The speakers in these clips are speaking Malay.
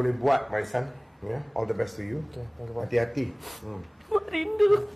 boleh buat my son. Yeah all the best to you. Okay, hati-hati. Hmm. Mak rindu.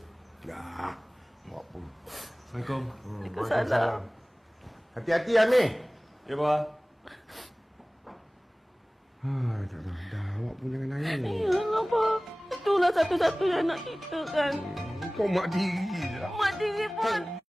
Dah mak pun. Assalamualaikum. Hmm. Waalaikumsalam. hati-hati Amir. ya Pak. Ah, ha tak dah. dah awak pun jangan nangis. Ya apa itulah satu-satunya anak kita kan? Hmm. kau mak diri lah. Mak diri pun.